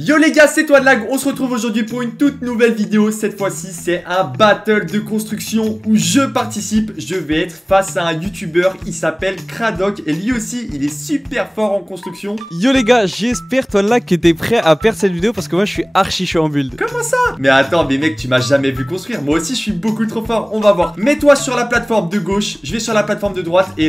Yo les gars, c'est toi de lag, on se retrouve aujourd'hui pour une toute nouvelle vidéo. Cette fois-ci, c'est un battle de construction où je participe. Je vais être face à un youtubeur, il s'appelle Cradoc et lui aussi, il est super fort en construction. Yo les gars, j'espère toi de lag que t'es prêt à perdre cette vidéo parce que moi je suis archi chaud en build. Comment ça? Mais attends, mais mec, tu m'as jamais vu construire. Moi aussi, je suis beaucoup trop fort. On va voir. Mets-toi sur la plateforme de gauche, je vais sur la plateforme de droite et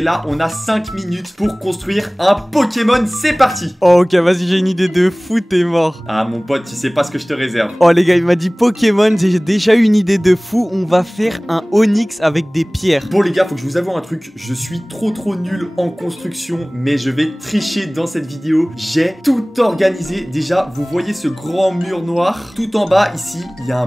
là, on a 5 minutes pour construire un Pokémon. C'est parti Oh ok, vas-y, j'ai une idée de fou, t'es mort. Ah mon pote, tu sais pas ce que je te réserve. Oh les gars, il m'a dit Pokémon, j'ai déjà eu une idée de fou, on va faire un Onyx avec des pierres. Bon les gars, faut que je vous avoue un truc, je suis trop trop nul en construction, mais je vais tricher dans cette vidéo. J'ai tout organisé. Déjà, vous voyez ce grand mur noir? Tout en bas, ici, il y a un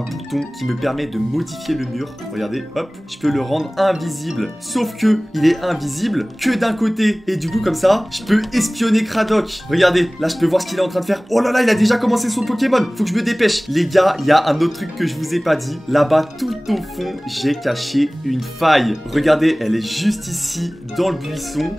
bouton qui me permet de modifier le mur. Regardez, hop, je peux le rendre invisible. Sauf que, il est invisible que d'un côté. Et du coup, comme ça, je peux espionner Cradoc. Regardez, là, je peux voir ce qu'il est en train de faire. Oh là là, il a déjà commencé son Pokémon. Faut que je me dépêche. Les gars, il y a un autre truc que je vous ai pas dit. Là-bas, tout au fond, j'ai caché une faille. Regardez, elle est juste ici, dans le buisson.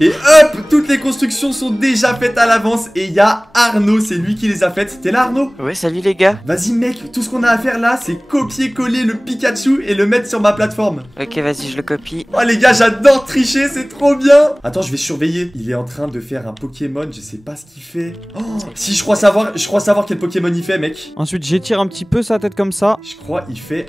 Et hop Toutes les constructions sont déjà faites à l'avance Et il y a Arnaud, c'est lui qui les a faites T'es là Arnaud? Ouais, salut les gars. Vas-y mec, tout ce qu'on a à faire là, c'est copier-coller le Pikachu et le mettre sur ma plateforme Ok, vas-y, je le copie. Oh les gars, j'adore tricher, c'est trop bien Attends, je vais surveiller. Il est en train de faire un Pokémon, je sais pas ce qu'il fait. Oh, si je crois savoir, je crois savoir quel Pokémon il fait mec. Ensuite, j'étire un petit peu sa tête comme ça. Je crois il fait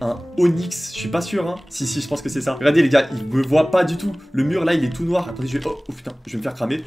un Onyx, je suis pas sûr hein. Si si, je pense que c'est ça. Regardez les gars, il me voit pas du tout. Le mur là, il est tout noir. Attendez, je vais Oh, oh, putain, je vais me faire cramer.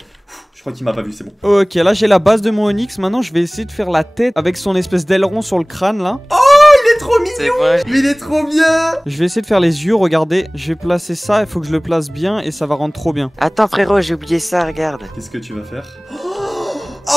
Je crois qu'il m'a pas vu, c'est bon. Ok, là j'ai la base de mon Onyx, maintenant je vais essayer de faire la tête avec son espèce d'aileron sur le crâne là. Il est trop mignon. Mais il est trop bien Je vais essayer de faire les yeux, regardez, je vais placer ça, il faut que je le place bien et ça va rendre trop bien. Attends, frérot, j'ai oublié ça, regarde. Qu'est-ce que tu vas faire Oh,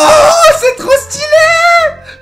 c'est trop stylé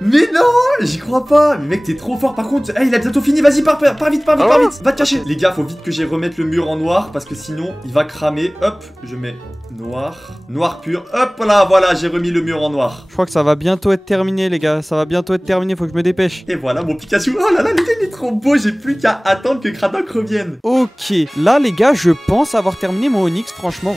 Mais non, j'y crois pas. Mais mec, t'es trop fort. Par contre, hey, il a bientôt fini. Vas-y, pars, pars, pars vite, pars vite, pars vite. Va te cacher. Les gars, faut vite que j'y remette le mur en noir parce que sinon, il va cramer. Hop, je mets noir, noir pur. Hop là, voilà, j'ai remis le mur en noir. Je crois que ça va bientôt être terminé les gars, ça va bientôt être terminé, faut que je me dépêche. Et voilà mon Pikachu. Oh là là, le il est trop beau. J'ai plus qu'à attendre que Kratok revienne. Ok, là les gars, je pense avoir terminé mon Onyx. Franchement,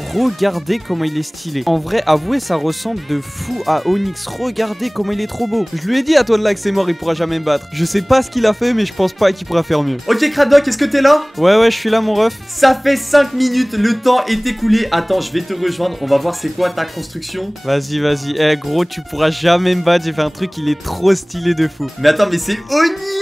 regardez comment il est stylé. En vrai, avouez, ça ressemble de fou à Onyx. Regardez comment il est trop beau. Je lui ai dit à toi de là que c'est mort, il pourra jamais me battre. Je sais pas ce qu'il a fait, mais je pense pas qu'il pourra faire mieux. Ok, Kratok, est-ce que t'es là? Ouais, ouais, je suis là, mon ref. Ça fait 5 minutes, le temps est écoulé. Attends, je vais te rejoindre. On va voir c'est quoi ta construction. Vas-y, vas-y. Eh, gros, tu pourras jamais me battre. J'ai fait un truc, il est trop stylé de fou. Mais attends, mais c'est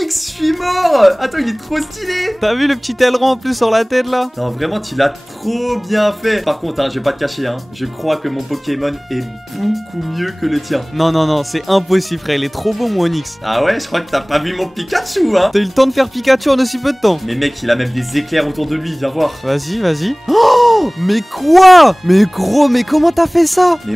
Onyx, je suis mort Attends, il est trop stylé T'as vu le petit aileron en plus sur la tête là? Non, vraiment, tu l'as trop bien fait Par contre, hein, je vais pas te cacher, hein, je crois que mon Pokémon est beaucoup mieux que le tien. Non, non, non, c'est impossible, frère. Il est trop beau, mon Onyx. Ah ouais, je crois que t'as pas vu mon Pikachu, hein T'as eu le temps de faire Pikachu en aussi peu de temps. Mais mec, il a même des éclairs autour de lui, viens voir. Vas-y, vas-y. Oh Mais quoi? Mais gros, mais comment t'as fait ça? Mais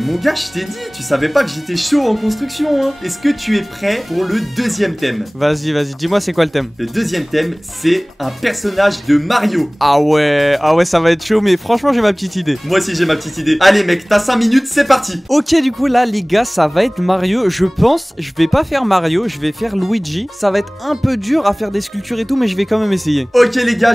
mon gars, je t'ai dit, tu savais pas que j'étais chaud en construction, hein Est-ce que tu es prêt pour le deuxième thème? Vas-y, vas-y, dis-moi c'est quoi le thème Le deuxième thème, c'est un personnage de Mario. Ah ouais, ah ouais, ça va être chaud, mais franchement, j'ai ma petite idée. Moi aussi, j'ai ma petite idée. Allez, mec, t'as 5 minutes, c'est parti Ok, du coup, là, les gars, ça va être Mario. Je pense, je vais pas faire Mario, je vais faire Luigi. Ça va être un peu dur à faire des sculptures et tout, mais je vais quand même essayer. Ok les gars,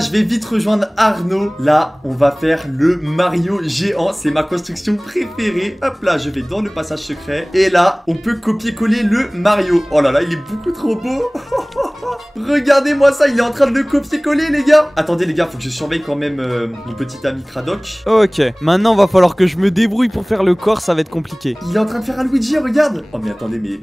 je vais vite rejoindre Arnaud. Là, on va faire le Mario géant. C'est ma construction préférée. Hop là, je vais dans le passage secret. Et là, on peut copier-coller le Mario. Oh là là, il est beaucoup trop beau. Regardez-moi ça, il est en train de le copier-coller les gars. Attendez les gars, faut que je surveille quand même euh, mon petit ami Cradoc. Ok, maintenant, va falloir que je me débrouille pour faire le corps, ça va être compliqué. Il est en train de faire un Luigi, regarde Oh mais attendez, mais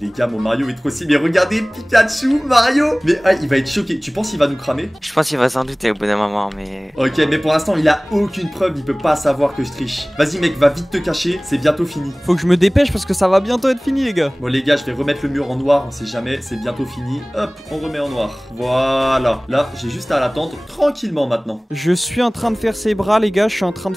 les gars, mon Mario est trop stylé Mais regardez, Pikachu, Mario Mais ah, il va être choqué. Tu penses qu'il va nous cramer? Je pense qu'il va s'en douter au bout d'un moment, mais. Ok, mais pour l'instant, il a aucune preuve, il peut pas savoir que je triche. Vas-y mec, va vite te cacher, c'est bientôt fini. Faut que je me dépêche parce que ça va bientôt être fini, les gars. Bon les gars, je vais remettre le mur en noir, on sait jamais, c'est bientôt fini. Hop, on remet en noir. Voilà. Là, j'ai juste à l'attendre tranquillement maintenant. Je suis en train de faire ses bras, les gars. Je suis en train de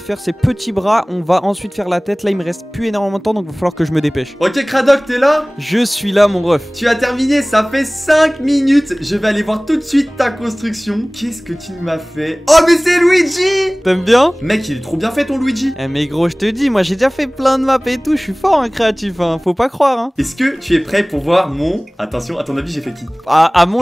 faire ses petits bras. On va ensuite faire la tête. Là, il me reste plus énormément de temps, donc il va falloir que je me dépêche. Ok Cradoc, t'es là? Je suis là, mon ref. Tu as terminé, ça fait 5 minutes. Je vais aller voir tout de suite ta construction. Qu'est-ce que tu m'as fait? Oh mais c'est Luigi T'aimes bien? Mec, il est trop bien fait ton Luigi. Eh, mais gros, je te dis, moi j'ai déjà fait plein de maps et tout. Je suis fort en créatif, hein. Faut pas croire, hein. Est-ce que tu es prêt pour voir mon... Attention, à ton avis, j'ai fait qui? À, à mon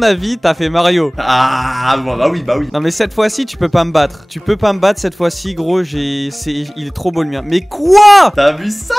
avis, t'as fait Mario. Ah, bah oui, bah oui. Non, mais cette fois-ci, tu peux pas me battre. Tu peux pas me battre cette fois-ci, gros. J'ai. c'est- Il est trop beau le mien. Mais quoi? T'as vu ça?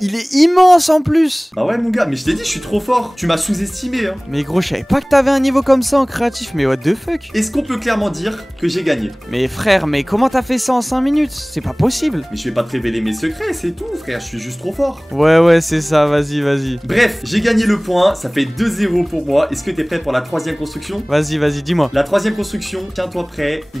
Il est immense en plus Bah ouais, mon gars, mais je t'ai dit, je suis trop fort. Tu m'as sous-estimé, hein. Mais gros, je savais pas que t'avais un niveau comme ça en créatif, mais what the fuck Est-ce qu'on peut clairement dire que j'ai gagné? Mais frère, mais comment t'as fait ça en 5 minutes? C'est pas possible Mais je vais pas te révéler mes secrets, c'est tout, frère. Je suis juste trop fort. Ouais, ouais, c'est ça, vas-y, vas-y. Bref, j'ai gagné le point. Ça fait 2-0 pour moi. Est-ce que t'es prêt pour la troisième construction? Vas-y, vas-y, dis-moi. La troisième construction, tiens-toi prêt. Il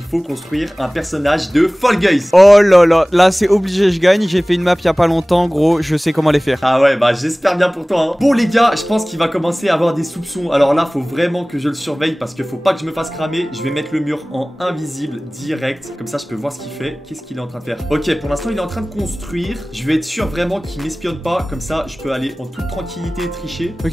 faut construire un personnage de Fall Guys. Oh là là, là c'est obligé, je gagne. J'ai fait une map il y a pas longtemps, gros, je sais comment les faire. Ah ouais, bah j'espère bien pour toi. Hein. Bon les gars, je pense qu'il va commencer à avoir des soupçons. Alors là, faut vraiment que je le surveille parce qu'il faut pas que je me fasse cramer. Je vais mettre le mur en invisible direct. Comme ça, je peux voir ce qu'il fait. Qu'est-ce qu'il est en train de faire? Ok, pour l'instant, il est en train de construire. Je vais être sûr vraiment qu'il m'espionne pas. Comme ça, je peux aller en toute tranquillité et tricher. Ok,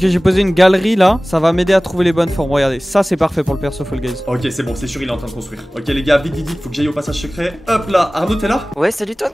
j'ai posé une galerie là, ça va m'aider à trouver les bonnes formes. Regardez, ça c'est parfait pour le perso Fall Guys. Ok, c'est bon, c'est sûr, il est en train de construire. Ok les gars, vite, vite, vite, faut que j'aille au passage secret. Hop là, Arnaud, t'es là? Ouais, salut ton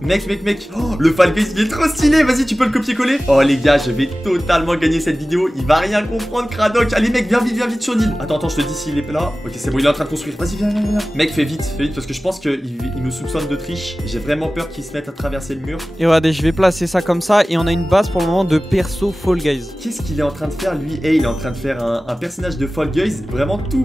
Mec, mec, mec. Oh, le Fall Guys, il est trop stylé. Vas-y, tu peux le copier-coller. Oh les gars, je vais totalement gagner cette vidéo. Il va rien comprendre, Cradoc. Allez mec, viens vite, viens vite sur l'île. Attends, attends, je te dis s'il est là. Ok, c'est bon, il est en train de construire. Vas-y, viens, viens, viens. Mec, fais vite, fais vite parce que je pense qu'il il me soupçonne de triche. J'ai vraiment peur qu'il se mette à traverser le mur. Et regardez, je vais placer ça comme ça et on a une base pour le moment de perso Fall Guys. Qu'est-ce qu'il est en train de faire lui? Eh, il est en train de faire un, un personnage de Fall Guys vraiment tout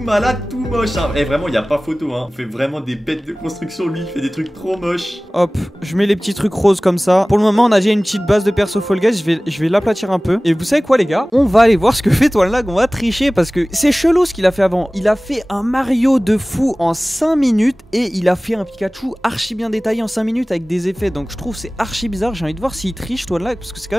malade, tout moche. Hein. Eh, vraiment, il y a pas photo. Hein. Il fait vraiment des bêtes de construction. Lui, il fait des trucs trop moches. Hop, je mets les petits trucs roses comme ça. Pour le moment, on a déjà une petite base de perso Fall Guys. Je vais, je vais l'aplatir un peu. Et vous savez quoi, les gars? On va aller voir ce que fait Toile Lag. On va tricher parce que c'est chelou ce qu'il a fait avant. Il a fait un Mario de fou en 5 minutes et il a fait un Pikachu archi bien détaillé en 5 minutes avec des effets. Donc je trouve c'est archi bizarre. J'ai envie de voir s'il triche Toile Lag parce que c'est quand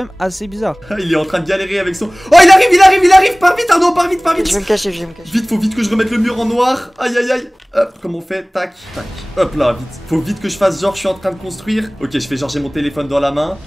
même assez bizarre. Il est en train de galérer avec son. Oh, il arrive, il arrive, il arrive. Pars vite, Arnaud, pars vite, pars Je vais vite. me cacher, je vais me cacher. Vite, faut vite que je remette le mur en noir. Aïe, aïe, aïe. Hop, comment on fait? Tac, tac. Hop là, vite. Faut vite que je fasse genre, je suis en train de construire. Ok, je fais genre, j'ai mon téléphone dans la main.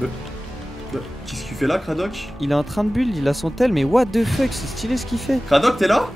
Qu'est-ce que tu fais là, Cradoc? Il est en train de build, il a son tel, mais what the fuck, c'est stylé ce qu'il fait. Cradoc, t'es là?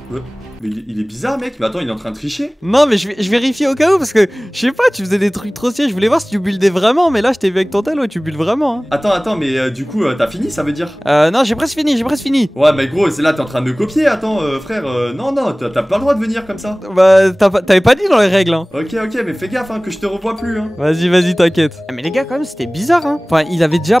Euh, Mais il, il est bizarre, mec. Mais attends, il est en train de tricher. Non, mais je, je vérifie au cas où parce que je sais pas, tu faisais des trucs trop stylés. Je voulais voir si tu buildais vraiment, mais là je t'ai vu avec ton tel, ouais, tu builds vraiment. Hein. Attends, attends, mais euh, du coup, euh, t'as fini, ça veut dire? Euh, non, j'ai presque fini, j'ai presque fini. Ouais, mais gros, c'est là, t'es en train de me copier. Attends, euh, frère. euh, non, non, t'as t'as pas le droit de venir comme ça. Bah, t'as pas- t'avais pas dit dans les règles, hein. Ok, ok, mais fais gaffe, hein, que je te revois plus, hein. Vas-y, vas-y, t'inquiète. Mais les gars, quand même, c'était bizarre, hein. Enfin, il avait déjà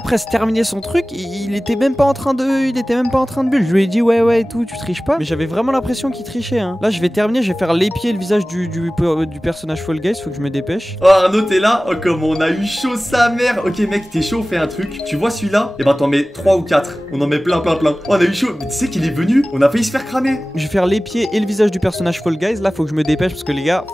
presque terminé son truc. Il, il était même pas en train de, il était même pas en train de bulle. Je lui ai dit ouais, ouais, et tout, tu triches pas. Mais j'avais vraiment l'impression qu'il trichait, hein. Là, je vais terminer, je vais faire les pieds et le visage du, du, du personnage Fall Guys. Faut que je me dépêche. Oh Arnaud t'es là? Oh comme on a eu chaud sa mère. Ok mec t'es chaud fais un truc. Tu vois celui-là? Et ben t'en mets 3 ou 4 On en met plein plein plein. Oh on a eu chaud. Mais tu sais qu'il est venu? On a failli se faire cramer. Je vais faire les pieds et le visage du personnage Fall Guys. Là, faut que je me dépêche parce que les gars,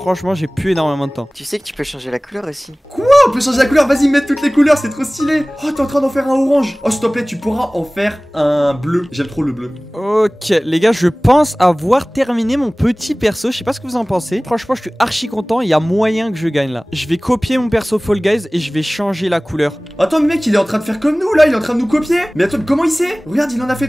franchement, j'ai plus énormément de temps. Tu sais que tu peux changer la couleur aussi. Oh on peut changer la couleur? Vas-y mettre toutes les couleurs c'est trop stylé. Oh t'es en train d'en faire un orange. Oh s'il te plaît tu pourras en faire un bleu. J'aime trop le bleu. Ok, les gars, je pense avoir terminé mon petit perso. Je sais pas ce que vous en pensez. Franchement, je suis archi content. Il y a moyen que je gagne là. Je vais copier mon perso Fall Guys et je vais changer la couleur. Attends mais mec il est en train de faire comme nous là Il est en train de nous copier Mais attends comment il sait? Regarde il en a fait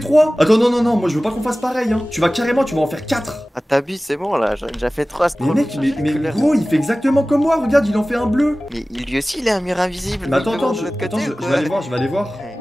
3 Attends non non non moi je veux pas qu'on fasse pareil hein Tu vas carrément tu vas en faire 4 Ah, t'abuses, c'est bon là, j'en ai déjà fait 3. Mais mec mais, mais gros il fait exactement comme moi Regarde il en fait un bleu Mais il- lui aussi, il a un mur invisible. Mais attends, attends, je, attends, je- vais aller voir, je vais aller voir. Ouais.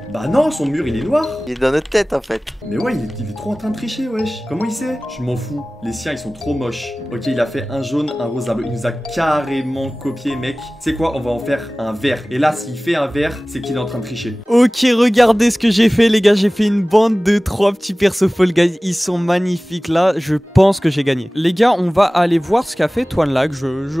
Bah non, son mur il est noir. Il est dans notre tête en fait. Mais ouais, il est, il est trop en train de tricher, wesh. Comment il sait? Je m'en fous. Les siens ils sont trop moches. Ok, il a fait un jaune, un rose, un bleu. Il nous a carrément copié, mec. C'est quoi? On va en faire un vert. Et là, s'il fait un vert, c'est qu'il est en train de tricher. Ok, regardez ce que j'ai fait, les gars. J'ai fait une bande de trois petits persos Fall Guys. Ils sont magnifiques là. Je pense que j'ai gagné. Les gars, on va aller voir ce qu'a fait Toine Lag. Je, je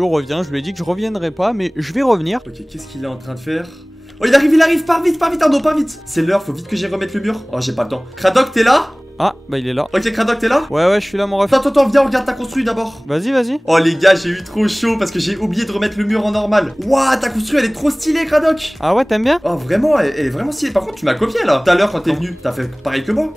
reviens. Je lui ai dit que je reviendrai pas, mais je vais revenir. Ok, qu'est-ce qu'il est en train de faire? Oh, il arrive, il arrive, pars vite, pars vite, Arnaud, pars vite C'est l'heure, faut vite que j'y remette le mur. Oh, j'ai pas le temps. Cradoc, t'es là? Ah, bah il est là. Ok, Cradoc, t'es là? Ouais, ouais, je suis là, mon ref. Attends, attends, viens, regarde ta construit d'abord. Vas-y, vas-y. Oh, les gars, j'ai eu trop chaud parce que j'ai oublié de remettre le mur en normal. Ouah, ta construit, elle est trop stylée, Cradoc Ah ouais, t'aimes bien? Oh, vraiment, elle, elle est vraiment stylée. Par contre, tu m'as copié là. Tout à l'heure, quand t'es venu, t'as fait pareil que moi.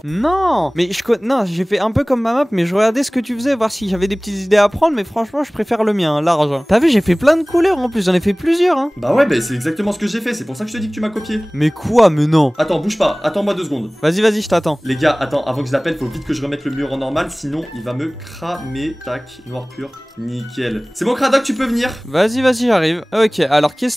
Non, mais je non, j'ai fait un peu comme ma map, mais je regardais ce que tu faisais, voir si j'avais des petites idées à prendre, mais franchement, je préfère le mien, large. T'as vu, j'ai fait plein de couleurs en plus, j'en ai fait plusieurs, hein. Bah ouais, bah c'est exactement ce que j'ai fait. C'est pour ça que je te dis que tu m'as copié. Mais quoi, mais non? Attends, bouge pas. Attends-moi deux secondes. Vas-y, vas-y, je t'attends. Les gars, attends, avant que je l'appelle, faut vite que je remette le mur en normal, sinon il va me cramer. Tac, noir pur, Nickel. C'est bon, Cradoc, tu peux venir. Vas-y, vas-y, j'arrive. Ok, alors qu'est-ce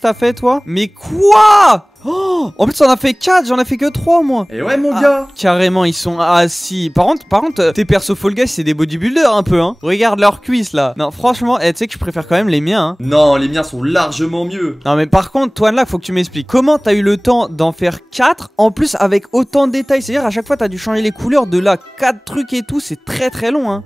que t'as fait toi Mais quoi Oh En plus, on a fait 4, j'en ai fait que 3 moi. Et ouais, mon Ah. gars. Carrément, ils sont assis. Par contre, par contre, tes persos Fall Guys, c'est des bodybuilders un peu, hein. Regarde leurs cuisses là. Non, franchement, eh, tu sais que je préfère quand même les miens, hein. Non, les miens sont largement mieux. Non, mais par contre, toi là, faut que tu m'expliques. Comment t'as eu le temps d'en faire 4 en plus avec autant de détails? C'est-à-dire, à chaque fois, t'as dû changer les couleurs de là, 4 trucs et tout, c'est très très long, hein.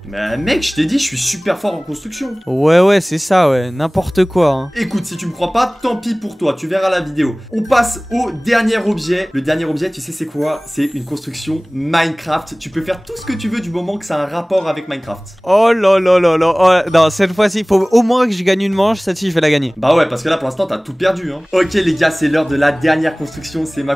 Mais mec, je t'ai dit, je suis super fort en construction. Ouais, ouais, c'est ça, ouais. N'importe quoi, hein. Écoute, si tu me crois pas, tant pis pour toi, tu verras la vidéo. On passe au dernier objet. Le dernier objet, tu sais c'est quoi? C'est une construction Minecraft. Tu peux faire tout ce que tu veux du moment que ça a un rapport avec Minecraft. Oh là là là là. Oh, non, cette fois-ci, faut au moins que je gagne une manche. Celle-ci, je vais la gagner. Bah ouais, parce que là pour l'instant t'as tout perdu. Hein. Ok les gars, c'est l'heure de la dernière construction. C'est ma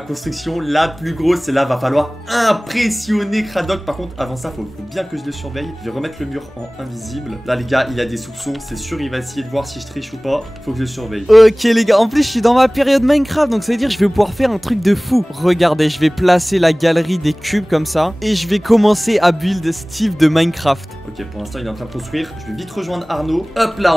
construction la plus grosse. Celle-là va falloir impressionner Cradoc. Par contre, avant ça, faut, faut bien que je le surveille. Je vais remettre le mur en invisible. Là les gars, il a des soupçons. C'est sûr, il va essayer de voir si je triche ou pas. Faut que je le surveille. Ok les gars, en plus je suis dans ma période Minecraft donc ça veut dire que je vais pouvoir faire un truc de fou. Regardez, je vais placer la galerie des cubes comme ça et je vais commencer à build Steve de Minecraft. Ok, pour l'instant il est en train de construire. Je vais vite rejoindre Arnaud. Hop là,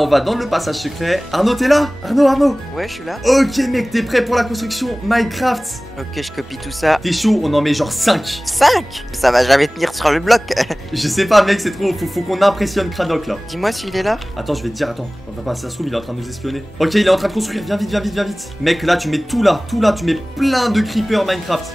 on va dans le passage secret. Arnaud, t'es là? Arnaud, Arnaud? Ouais, je suis là. Ok mec, t'es prêt pour la construction Minecraft? Ok, je copie tout ça. T'es chaud, on en met genre 5. 5 Ça va jamais tenir sur le bloc. Je sais pas mec, c'est trop, faut, faut qu'on impressionne Cradoc là. Dis-moi s'il est là. Attends, je vais te dire, attends. Enfin, pas, ça se trouve, il est en train de nous espionner. Ok, il est en train de construire, viens vite, viens vite, viens vite. Mec, là, tu mets tout là, tout là, tu mets plein de creepers Minecraft.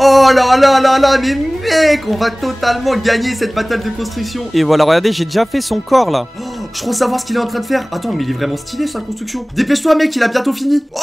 Oh là là là là, mais mec, on va totalement gagner cette bataille de construction. Et voilà, regardez, j'ai déjà fait son corps là. Oh, je crois savoir ce qu'il est en train de faire. Attends, mais il est vraiment stylé sa construction. Dépêche-toi, mec, il a bientôt fini. Oh,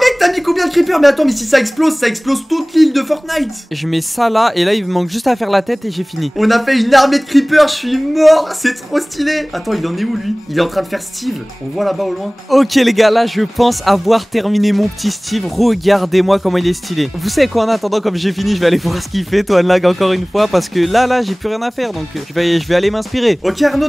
mec, t'as mis combien de creepers Mais attends, mais si ça explose, ça explose toute l'île de Fortnite. Je mets ça là et là il me manque juste à faire la tête et j'ai fini. On a fait une armée de creepers, je suis mort, c'est trop stylé. Attends, il en est où lui? Il est en train de faire Steve. On le voit là-bas au loin. Ok les gars, là je pense avoir terminé mon petit Steve. Regardez-moi comment il est stylé. Vous savez quoi en attendant comme j'ai fini, je vais aller voir ce qu'il fait, toi lag encore une fois parce que là là j'ai plus rien à faire donc euh, je vais, je vais aller m'inspirer. Ok, Arnaud,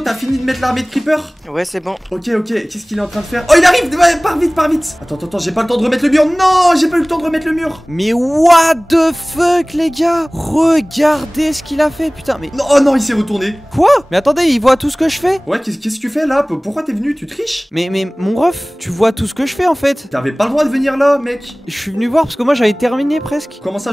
t'as fini de mettre l'armée de creepers? Ouais, c'est bon. Ok, ok, qu'est-ce qu'il est en train de faire? Oh, il arrive Pars vite, pars vite Attends, attends, attends, j'ai pas le temps de remettre le mur Non, j'ai pas eu le temps de remettre le mur. Mais what the fuck les gars? Regardez ce qu'il a fait putain mais Non, oh non, il s'est retourné. Quoi? Mais attendez il voit tout ce que je fais? Ouais, qu'est-ce que tu fais là? Pourquoi t'es venu? Tu triches? Mais mais mon ref tu vois tout ce que je fais en fait. T'avais pas le droit de venir là, mec. Je suis venu voir parce que moi j'avais terminé presque. Comment ça,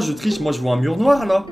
je triche? Moi, je vois un mur noir là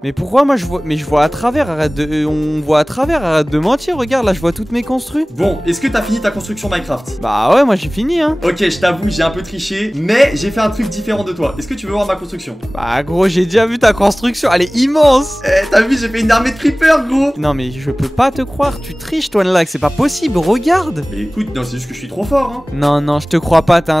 Mais pourquoi moi je vois Mais je vois à travers arrête de euh, on voit à travers arrête de mentir regarde là je vois toutes mes construits. Bon, est-ce que t'as fini ta construction Minecraft? Bah ouais moi j'ai fini hein. Ok, je t'avoue, j'ai un peu triché, mais j'ai fait un truc différent de toi. Est-ce que tu veux voir ma construction? Bah gros j'ai déjà vu ta construction elle est immense. Eh, t'as vu, j'ai fait une armée de creepers, gros. Non mais je peux pas te croire tu triches toi là c'est pas possible regarde. Mais écoute, non, c'est juste que je suis trop fort, hein. Non non je te crois pas t'es un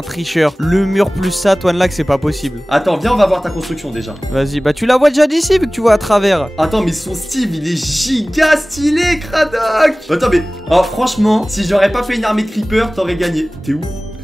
tricheur. Le mur plus ça toi là c'est pas possible. Attends, viens, on va voir ta construction déjà. Vas-y bah tu la vois déjà d'ici vu que tu vois à travers Attends, mais son Steve, il est giga stylé, Cradoc Attends, mais... Oh, franchement, si j'aurais pas fait une armée de creepers, t'aurais gagné. T'es où?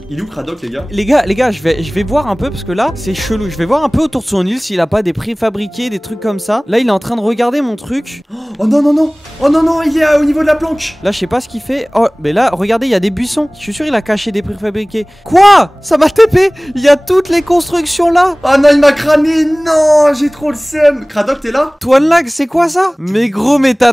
Il est où, Cradoc, les gars? Les gars, les gars, je vais, je vais voir un peu parce que là, c'est chelou. Je vais voir un peu autour de son île s'il a pas des préfabriqués, des trucs comme ça. Là, il est en train de regarder mon truc. Oh non, non, non Oh non, non, il est euh, au niveau de la planche Là, je sais pas ce qu'il fait. Oh, mais là, regardez, il y a des buissons. Je suis sûr, il a caché des préfabriqués. Quoi? Ça m'a TP Il y a toutes les constructions là. Oh non, il m'a cramé Non, j'ai trop le seum Cradoc, t'es là? Toile lag, c'est quoi ça? Mais gros, mais t'as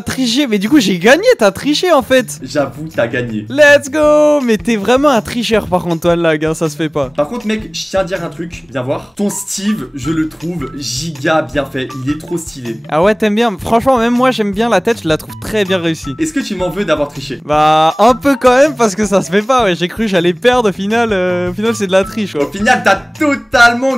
triché. Mais du coup, j'ai gagné. T'as triché en fait. J'avoue, t'as gagné. Let's go Mais t'es vraiment un tricheur par contre, Toile lag. Hein, ça se fait pas. Par contre, mec, je tiens à dire un truc. Viens voir. Ton Steve, je le trouve giga bien fait. Il est trop stylé. Ah ouais, t'aimes bien. Franchement, même moi, j'aime bien la tête. Je la trouve très bien réussie. Est-ce que tu m'en veux d'avoir triché? Bah un peu quand même parce que ça se fait pas ouais j'ai cru que j'allais perdre au final euh, au final c'est de la triche ouais. Au final, t'as totalement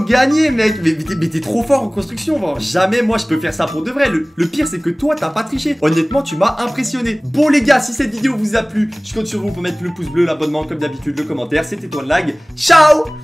gagné, mec. Mais, t'es- mais t'es trop fort en construction. Genre, jamais moi je peux faire ça pour de vrai. Le, le pire, c'est que toi, t'as pas triché. Honnêtement, tu m'as impressionné. Bon, les gars, si cette vidéo vous a plu, je compte sur vous pour mettre le pouce bleu, l'abonnement, comme d'habitude, le commentaire. C'était toi, Lag. Ciao